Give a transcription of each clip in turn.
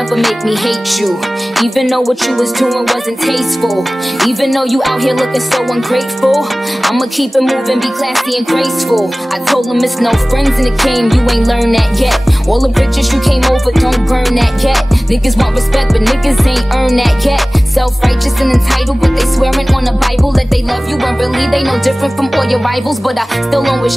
never make me hate you. Even though what you was doing wasn't tasteful. Even though you out here looking so ungrateful. I'ma keep it moving, be classy and graceful. I told him it's no friends in the game, you ain't learned that yet. All the bridges you came over, don't burn that yet. Niggas want respect, but niggas ain't earned that yet. Self righteous and entitled, but they swearing on the Bible that they love you and really they no different from all your rivals. But I still don't wish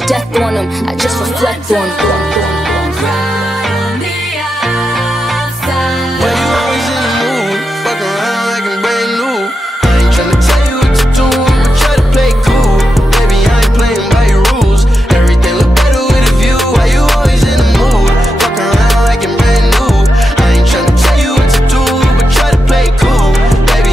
death on them, I just reflect on them.